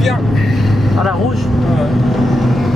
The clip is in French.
qui vient. Ah, la rouge Ouais.